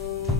you